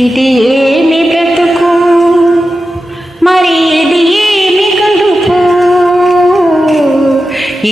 ఇది ఏమి బ్రతుకు? మరి ఇది ఏమి కడుపు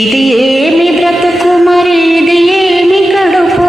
ఇది ఏమి బ్రతుకు? మరి ఇది ఏమి కడుపు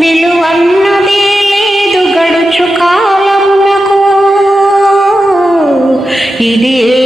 విలువన్నదే లేదు గడుచు కాలమునకు. ఇది ఏ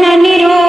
निरो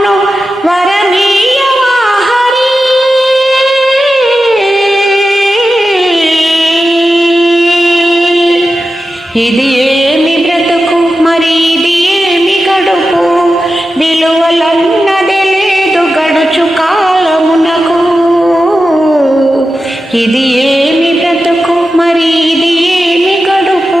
ఇది ఏమి బ్రతుకు? మరి ఇది ఏమి గడుపు?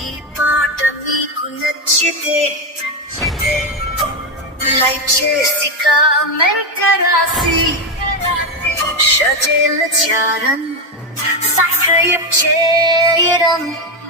ఈ పాట మీకు నచ్చితే లైక్ చేసి కామెంట్ రాసి షజేల చారం సబ్స్క్రైబ్ చేయడం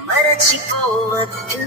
మరచిపోవద్దు.